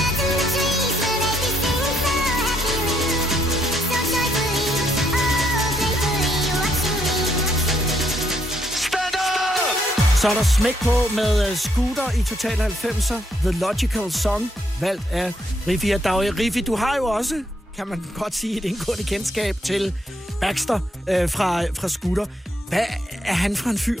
Så er der smæk på med øh, Scooter i Total 90'er. The Logical Song, valgt af Riffi og Dagje. Riffi, du har jo også, kan man godt sige, et indgående kendskab til Baxter øh, fra, fra Scooter. Hvad er han for en fyr?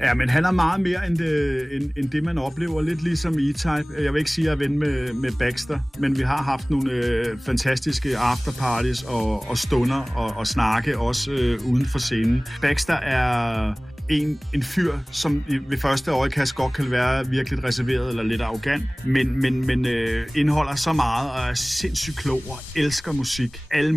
Ja, men han er meget mere end det, end, end det man oplever. Lidt ligesom E-Type. Jeg vil ikke sige, at jeg er ven med, med Baxter, men vi har haft nogle øh, fantastiske afterparties og, og stunder og, og snakke også øh, uden for scenen. Baxter er en, en fyr, som ved første øjekast godt kan være virkelig reserveret eller lidt arrogant, men, men, men øh, indeholder så meget og er sindssygt klog og elsker musik. Alle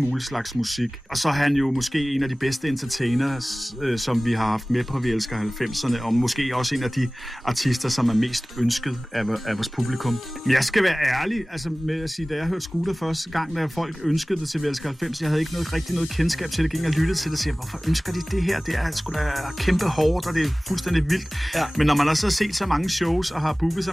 mulige slags musik. Og så er han jo måske en af de bedste entertainers, øh, som vi har haft med på Vi Elsker 90'erne, og måske også en af de artister, som er mest ønsket af, af vores publikum. Men jeg skal være ærlig altså med at sige, da jeg hørte Scooter første gang, da folk ønskede det til Vi Elsker 90, jeg havde ikke noget, rigtig noget kendskab til det. Jeg gik og lyttede til det og siger, hvorfor ønsker de det her? Det er sgu da kæmpe hårdt, og det er fuldstændig vildt. Ja. Men når man også har set så mange shows og har booket så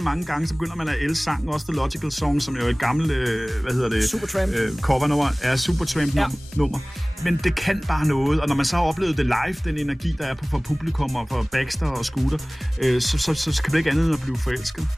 mange gange, så begynder man at elske sangen, også The Logical Song, som jo er et gammelt, øh, hvad hedder det? Supertramp. Øh, covernummer, er Supertramp ja. nummer. Men det kan bare noget, og når man så har oplevet det live, den energi, der er på for publikum og for Baxter og Scooter, øh, så, så, så, så kan det ikke andet end at blive forelsket.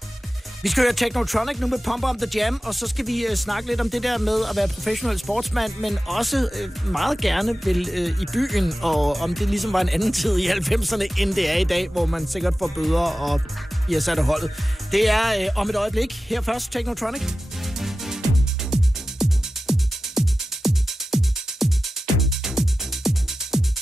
Vi skal høre Technotronic nu med Pump Up The Jam, og så skal vi øh, snakke lidt om det der med at være professionel sportsmand, men også øh, meget gerne vil øh, i byen, og om det ligesom var en anden tid i 90'erne, end det er i dag, hvor man sikkert får bøder og bliver sat af holdet. Det er øh, om et øjeblik. Her først Technotronic.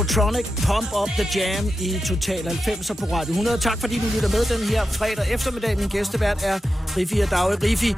Technotronic, Pump Up The Jam i Total 90'er på Radio 100. Tak fordi du lytter med den her fredag eftermiddag. Min gæstevært er Riffi og Dagge. Riffi,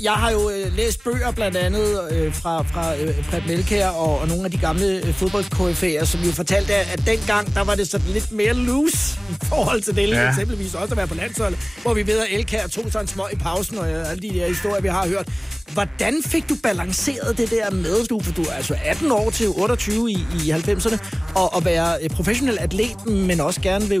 Jeg har jo øh, læst bøger blandt andet øh, fra, fra øh, Preb Melkær og, og nogle af de gamle øh, fodboldkoryfæer, som jo fortalte, at, at dengang, der var det sådan lidt mere loose i forhold til det, ja. eksempelvis også at være på landsholdet, hvor vi ved, at Elkær tog sig en smøg i pausen, og øh, alle de der historier, vi har hørt. Hvordan fik du balanceret det der med, du, for du er altså 18 år til 28 i, i 90'erne, og, og være eh, professionel atlet, men også gerne vil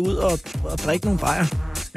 ud og, og drikke nogle bajer?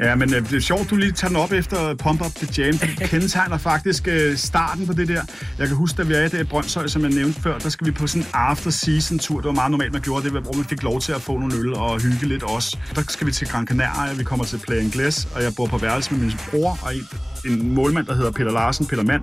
Ja, men øh, det er sjovt, du lige tager den op efter Pump Up The Jam. Det kendetegner faktisk øh, starten på det der. Jeg kan huske, da vi er i det Brøndshøj, som jeg nævnte før, der skal vi på sådan en after-season-tur. Det var meget normalt, man gjorde det, hvor man fik lov til at få nogle øl og hygge lidt også. Der skal vi til Gran Canaria, vi kommer til Play Ingles, og jeg bor på værelse med min bror og en, en målmand, der hedder Peter Larsen, Peter Mand,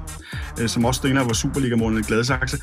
øh, som også træner var Superliga-målen i Gladsaxe.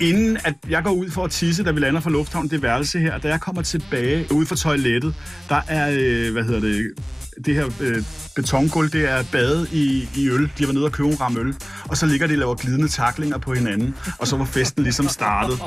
Inden at jeg går ud for at tisse, da vi lander fra lufthavnen, det værelse her, da jeg kommer tilbage ud fra toilettet, der er, øh, hvad hedder det, det her øh, betongulv, det er bade i, i øl. De var nede og købe en ramme øl. Og så ligger de og laver glidende taklinger på hinanden. Og så var festen ligesom startet.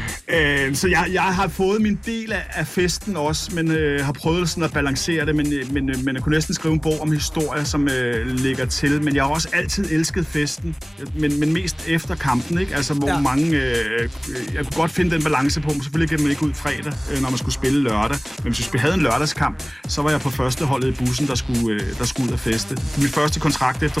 Øh, så jeg, jeg har fået min del af, af festen også, men øh, har prøvet sådan at balancere det. Men, øh, men, øh, men jeg kunne næsten skrive en bog om historier, som øh, ligger til. Men jeg har også altid elsket festen. Men, men mest efter kampen, ikke? Altså, hvor ja. mange... Øh, jeg kunne godt finde den balance på, men selvfølgelig kan man ikke ud fredag, øh, når man skulle spille lørdag. Men hvis vi havde en lørdagskamp, så var jeg på første holdet i bussen, der skulle, øh, der skulle ud og feste. Min første kontrakt efter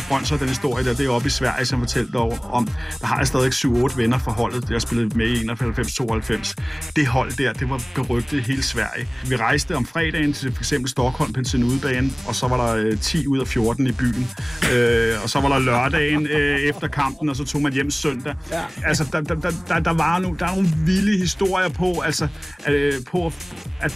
Brøndshøj, den historie der, det er oppe i Sverige, som jeg fortalte over om. Der har jeg stadig 7-8 venner fra holdet. Jeg spillede med i 91-92. Det hold der, det var berygtet i hele Sverige. Vi rejste om fredagen til for eksempel Stockholm på en udebane, og så var der øh, 10 ud af 14 i byen. Øh, og så var der lørdagen øh, efter kampen, og så tog man hjem søndag. Ja. Altså, der, der, der, der, var nogle, der er nogle vilde historier på, altså, øh, på at,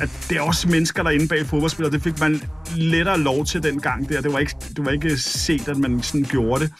at det er også mennesker, der er inde bag fodboldspillere. Det fik man lettere lov til dengang der. Det var ikke, det var ikke set, at man sådan gjorde det.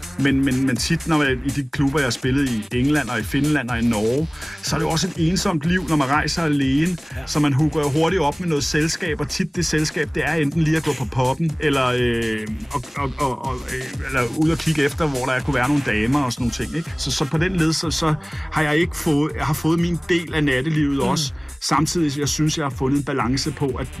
Men, men, men tit, når jeg, i de klubber, jeg har spillet i England og i Finland og i Norge, så er det jo også et ensomt liv, når man rejser alene. Ja. Så man hugger jo hurtigt op med noget selskab, og tit det selskab, det er enten lige at gå på poppen, eller, øh, og, og, og, og, øh, eller ud og kigge efter, hvor der kunne være nogle damer og sådan nogle ting. Ikke? Så, så på den led, så, så har jeg ikke fået, jeg har fået min del af nattelivet mm. også. Samtidig, jeg synes, jeg har fundet en balance på at,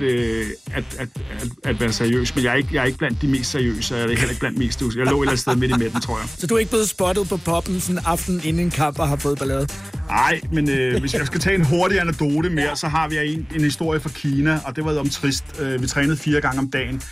øh, at, at, at, at være seriøs. Men jeg er, ikke, jeg er ikke blandt de mest seriøse, og jeg er heller ikke blandt mest Jeg lå et eller andet sted midt i midten, tror jeg. Så du er ikke blevet spottet på poppen sådan en aften inden en kamp og har fået ballade? Nej, men øh, hvis jeg skal tage en hurtig anekdote mere, så har vi en, en historie fra Kina, og det var om trist. Øh, vi trænede fire gange om dagen,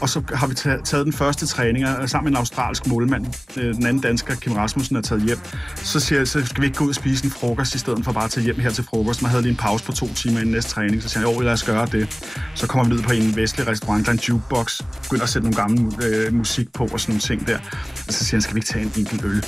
og så har vi taget, den første træning sammen med en australsk målmand. Øh, den anden dansker, Kim Rasmussen, er taget hjem. Så siger jeg, så skal vi ikke gå ud og spise en frokost, i stedet for bare at tage hjem her til frokost. Man havde lige en pause på to timer inden næste træning, så siger jeg, jo, lad os gøre det. Så kommer vi ned på en vestlig restaurant, der er en jukebox, begynder at sætte nogle gamle øh, musik på og sådan nogle ting der. Og så siger han, skal vi ikke tage en enkelt øl?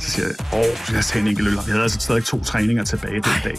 Så siger jeg, åh, lad os tage en enkelt øl. Og vi havde altså stadig to træninger tilbage den dag.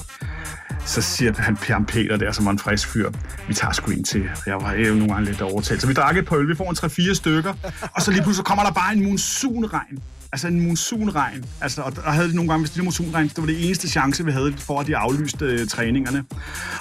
Så siger han, Pjern Peter der, som var en frisk fyr, vi tager sgu en til. Jeg var jo nogle gange lidt overtalt. Så vi drak et par øl, vi får en 3-4 stykker. Og så lige pludselig kommer der bare en monsunregn. Altså en monsunregn. Altså, og der havde de nogle gange, hvis det var monsunregn, det var det eneste chance, vi havde for, at de aflyste øh, træningerne.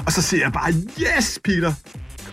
Og så siger jeg bare, yes, Peter!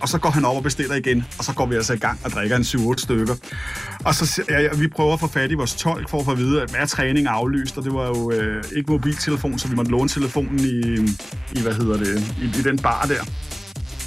Og så går han op og bestiller igen, og så går vi altså i gang og drikker en 7-8 stykker. Og så ja, vi prøver at få fat i vores tolk for at få at vide, at hver træning er aflyst, og det var jo øh, ikke mobiltelefon, så vi måtte låne telefonen i, i hvad hedder det, i, i den bar der.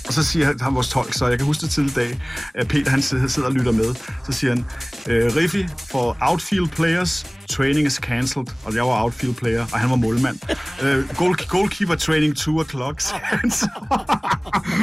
Og så siger han, han vores tolk, så jeg kan huske det til i dag, at Peter han sidder og lytter med. Så siger han, øh, Riffi, for outfield players, training is cancelled. Og jeg var outfield player, og han var målmand. Øh, goal, goalkeeper training 2 o'clock, han så.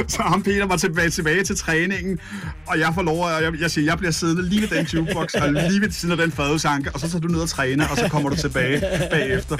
så ham Peter var tilbage, tilbage til træningen, og jeg får lov, at jeg, jeg siger, jeg bliver siddende lige ved den jukebox, og lige ved siden af den fadelsanke, og så tager du ned og træner, og så kommer du tilbage bagefter.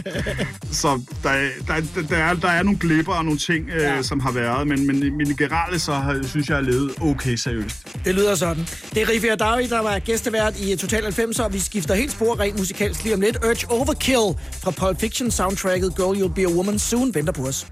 Så der, er- der, er- der, er, der er nogle glipper og nogle ting, øh, som har været, men, men, men generelt så har, synes jeg, jeg har levet okay seriøst. Det lyder sådan. Det er Riffi Adawi, der var gæstevært i Total 90, og vi skifter helt spor rent musikalsk lige om lidt. Urge Overkill fra Pulp Fiction soundtracket Girl You'll Be a Woman Soon venter på os.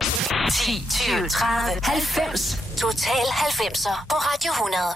10, 20, 30, 90. Total 90'er på Radio 100.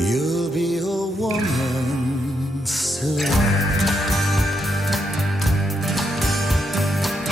You'll be a woman soon.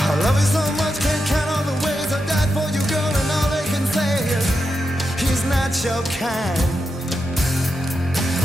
I love you so much, can't count all the ways I died for you, girl, and all they can say is he's not your kind.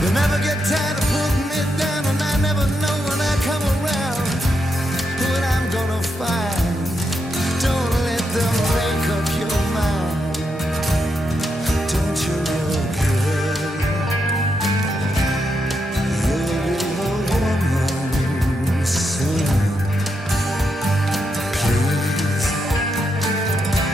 You'll never get tired of putting me down,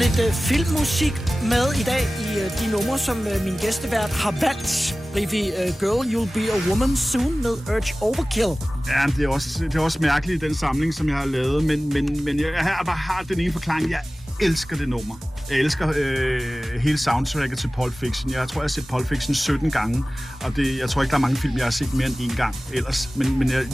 lidt øh, filmmusik med i dag i øh, de numre, som øh, min gæstevært har valgt. Rivi, øh, Girl, You'll Be a Woman Soon med Urge Overkill. Ja, det er, også, det er også mærkeligt, den samling, som jeg har lavet, men, men, men jeg, jeg har bare har den ene forklaring. Jeg elsker det nummer. Jeg elsker øh, hele soundtracket til Pulp Fiction. Jeg tror, jeg har set Pulp Fiction 17 gange, og det, jeg tror ikke, der er mange film, jeg har set mere end én gang ellers. Men, men jeg,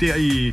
der i,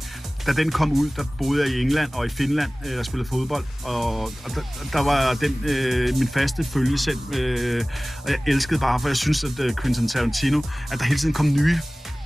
da den kom ud, der boede jeg i England og i Finland øh, og spillede fodbold, og, og der, der var den øh, min faste følgesend, øh, og jeg elskede bare, for jeg synes, at øh, Quentin Tarantino, at der hele tiden kom nye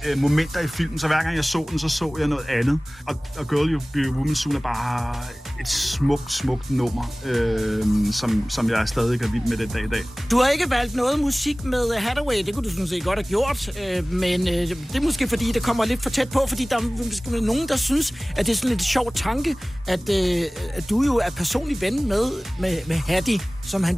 øh, momenter i filmen, så hver gang jeg så den, så så jeg noget andet. Og, og Girl You Be a Woman Soon er bare et smukt, smukt nummer, øh, som, som jeg stadig er vild med den dag i dag. Du har ikke valgt noget musik med øh, Hathaway, det kunne du sådan set godt have gjort, øh, men øh, det er måske fordi, det kommer lidt for tæt på, fordi der er måske nogen, der synes, at det er sådan lidt sjov tanke, at, øh, at du jo er personlig ven med, med, med Hattie, som han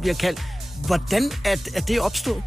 bliver kaldt. Hvordan er, er det opstået?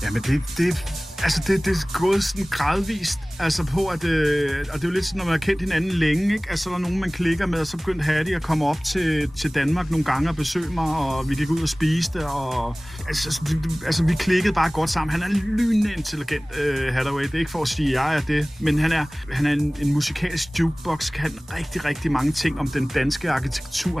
Jamen, det, det, altså det, det er gået sådan gradvist, altså på at, øh, og det er jo lidt sådan, når man har kendt hinanden længe, ikke? Altså, der er nogen, man klikker med, og så begyndte Hattie at komme op til, til Danmark nogle gange og besøge mig, og vi gik ud og spiste, og altså, det- det- altså vi klikkede bare godt sammen. Han er lynende intelligent, øh, Hathaway. Det er ikke for at sige, at jeg er det, men han er, han er en, en musikalsk jukebox, kan rigtig, rigtig mange ting om den danske arkitektur.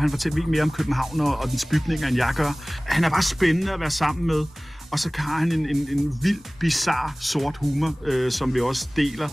Han fortæller mere om København og, og dens bygninger, end jeg gør. Han er bare spændende at være sammen med. Og så har han en, en, en vild, bizarre sort humor, øh, som vi også deler.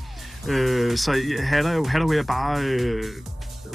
Øh, så Hathaway, er bare øh,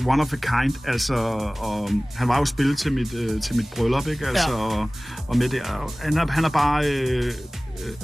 one of a kind. Altså, og han var jo spillet til mit, øh, til mit bryllup, ikke? Altså, Ja. og, og med det. og Han er, han er bare øh,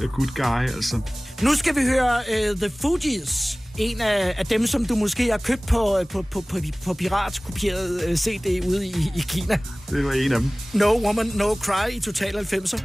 a good guy, altså. Nu skal vi høre uh, The Fugees. En af, af dem, som du måske har købt på, på, på, på, på piratkopieret CD ude i, i Kina. Det var en af dem. No Woman, No Cry i Total 90'er.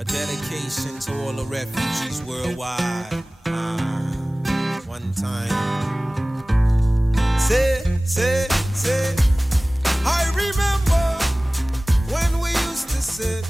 A dedication to all the refugees worldwide. Uh, one time. Say, say, say. I remember when we used to sit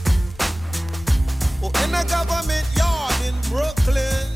oh, in a government yard in Brooklyn.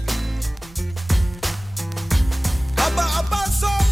About, about solving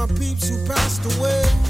my peeps who passed away.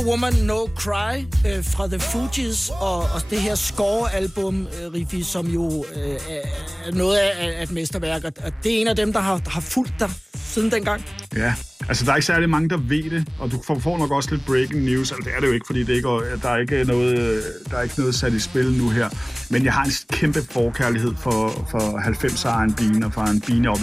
No Woman, No Cry øh, fra The Fugees, og, og det her Score-album, øh, Riffi, som jo øh, er- noget af af et mesterværk. Og og det er en af dem, der har, har fulgt dig siden dengang. Ja, altså der er ikke særlig mange, der ved det, og du får, får nok også lidt breaking news. Altså det er det jo ikke, fordi det ikke, der, er ikke noget, øh, der er ikke noget sat i spil nu her. Men jeg har en kæmpe forkærlighed for, for 90'er R&B'en og for R&B'en op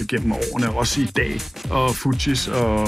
igennem årene, også i dag. Og Fujis og,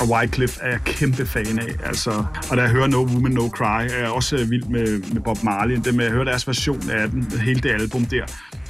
og Wycliffe er jeg kæmpe fan af. Altså, og da jeg hører No Woman, No Cry, er jeg også vild med, med Bob Marley. Det med at høre deres version af den, hele det album der,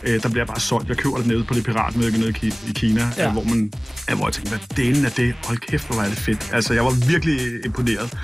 øh, der bliver bare solgt. Jeg køber det nede på det piratmærke nede i Ki- i Kina, Ja. ja. hvor, man, ja, hvor jeg tænkte, hvad delen af det? Hold kæft, hvor var det fedt. Altså, jeg var virkelig imponeret.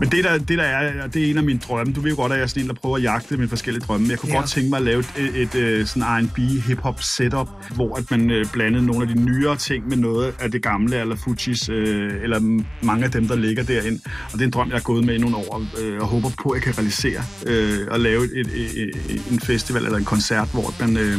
Men det der, det der er, det er en af mine drømme. Du ved jo godt, at jeg er sådan en, der prøver at jagte mine forskellige drømme. Jeg kunne Ja. godt tænke mig at lave et, et, et, et sådan R&B hip-hop setup, hvor at man øh, blandede nogle af de nyere ting med noget af det gamle, eller Fujis, øh, eller mange af dem, der ligger derind. Og det er en drøm, jeg har gået med i nogle år, øh, og håber på, at jeg kan realisere øh, og lave et, et, et, en festival eller en koncert, hvor man, øh,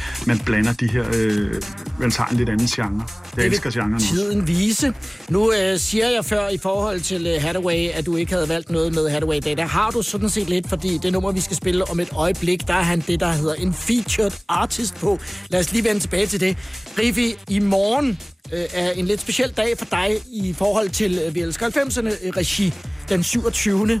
man blander de her, øh, man tager en lidt anden genre. Jeg vil elsker genren også. Tiden vise. Nu øh, siger jeg før i forhold til øh, Hathaway, at du ikke havde valgt noget med Hathaway Day. Der har du sådan set lidt, fordi det nummer, vi skal spille om et øjeblik, der er han det, der hedder en featured artist på. Lad os lige vende tilbage til det. Rifi, i morgen øh, er en lidt speciel dag for dig i forhold til øh, Vi elsker 90'erne øh, regi den 27.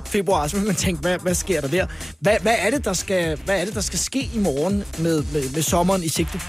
februar. Så man tænke, hvad, hvad sker der der? Hvad, hvad, er det, der skal, hvad er det, der skal ske i morgen med, med, med sommeren i sigte?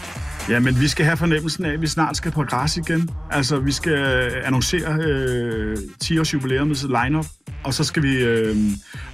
Ja, men vi skal have fornemmelsen af, at vi snart skal på græs igen. Altså, vi skal øh, annoncere øh, 10-års jubilæumets lineup, og så skal vi, øh,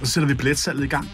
og så sætter vi billetsalget i gang.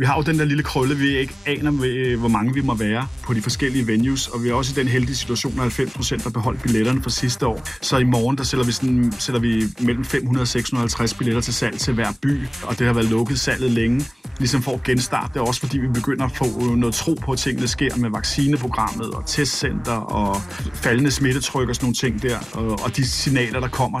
Vi har jo den der lille krølle, vi ikke aner, øh, hvor mange vi må være på de forskellige venues, og vi er også i den heldige situation, at 90 procent har beholdt billetterne fra sidste år. Så i morgen, der sælger vi, sådan, sælger vi mellem 500 og 650 billetter til salg til hver by, og det har været lukket salget længe ligesom får genstart. Det er også fordi, vi begynder at få noget tro på, at tingene sker med vaccineprogrammet og testcenter og faldende smittetryk og sådan nogle ting der. Og, og de signaler, der kommer,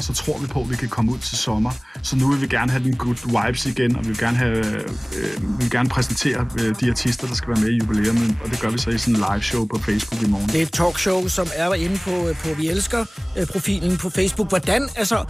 så tror vi på, at vi kan komme ud til sommer. Så nu vil vi gerne have den good vibes igen, og vi vil gerne, have, øh, vi vil gerne præsentere øh, de artister, der skal være med i jubilæumet. Og det gør vi så i sådan en live show på Facebook i morgen. Det er et talkshow, som er inde på, på Vi Elsker øh, profilen på Facebook. Hvordan, altså,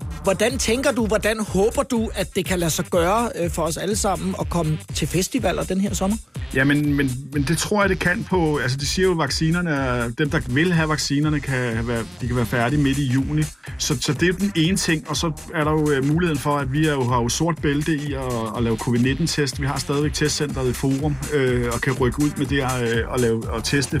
hvordan tænker du, hvordan håber du, at det kan lade sig gøre øh, for os alle sammen at komme til festivaler den her sommer? Ja, men, men, men det tror jeg, det kan på... Altså, de siger jo, at vaccinerne, er- dem, der vil have vaccinerne, kan være, de kan være færdige midt i juni. Så, så det er jo den ene ting, og så er der jo øh, muligheden for, at vi er jo, har jo sort bælte i at, at lave covid-19-test. Vi har stadigvæk testcenteret i Forum, øh, og kan rykke ud med det her, øh, og, lave, og teste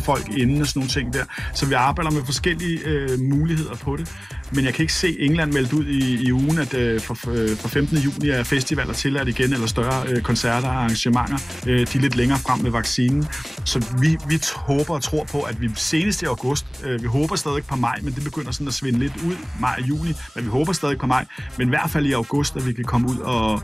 folk inden og sådan nogle ting der. Så vi arbejder med forskellige øh, muligheder på det. Men jeg kan ikke se England meldt ud i, i ugen, at øh, for, øh, for 15. juni er festivaler tilladt igen, eller større øh, koncerter og arrangementer. Øh, de er lidt længere frem med vaccinen. Så vi, vi håber og tror på, at vi senest i august, øh, vi håber stadig på maj, men det begynder sådan at svinde lidt ud, maj og juni, men vi håber stadig på maj, men i hvert fald i august, at vi kan komme ud og,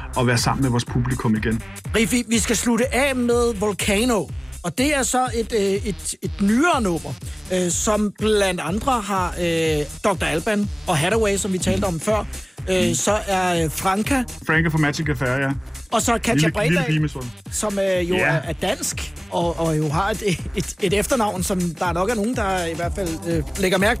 og være sammen med vores publikum igen. Rifi, vi vi skal slutte af med Volcano. Og det er så et, øh, et, et nyere nummer, øh, som blandt andre har øh, Dr. Alban og Hathaway, som vi talte om før. Øh, så er øh, Franka... Franka, fra for Magic Affair, ja og så Katja Bredal, som øh, jo Ja. er, er dansk, og, og jo har et, et, et efternavn, som der nok er nogen, der i hvert fald øh, lægger mærke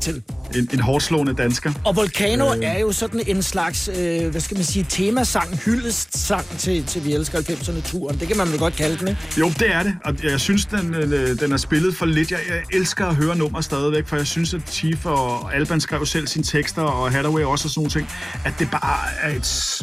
til. En, en hårdt slående dansker. Og Volcano Øh. er jo sådan en slags, øh, hvad skal man sige, temasang, hyldestsang til, til Vi Elsker 90'erne-turen. Det kan man vel godt kalde den, ikke? Jo, det er det, og jeg synes, den, øh, den er spillet for lidt. Jeg, jeg elsker at høre nummer stadigvæk, for jeg synes, at Chief og Alban skrev selv sine tekster, og Hathaway også og sådan nogle ting, at det bare er et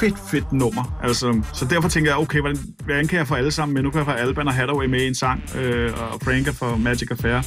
fedt, fedt nummer. Altså, så derfor tænker jeg, okay, hvordan, hvordan kan jeg få alle sammen med? Nu kan jeg få Alban og Hathaway med i en sang, øh, og Franka for Magic Affair,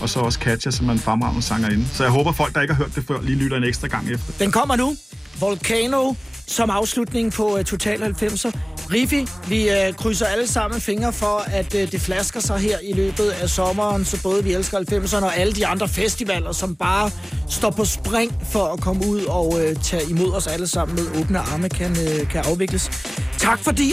og så også Katja, som er en fremragende sangerinde. Så jeg håber, folk, der ikke har hørt det før, lige lytter en ekstra gang efter. Den kommer nu. Volcano som afslutning på uh, Total 90'er. Rifi, vi uh, krydser alle sammen fingre for, at uh, det flasker sig her i løbet af sommeren, så både vi elsker 90'erne og alle de andre festivaler, som bare står på spring for at komme ud og uh, tage imod os alle sammen med åbne arme, kan, uh, kan afvikles. Tak fordi,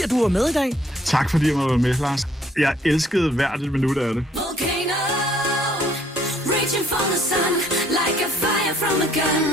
at du var med i dag. Tak fordi jeg måtte være med, Lars. Jeg elskede hvert et minut af det. Volcano, reaching for the sun like a fire from a gun.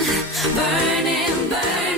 Burning, burning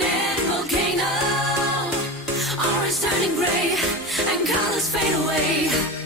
turning gray and colors fade away.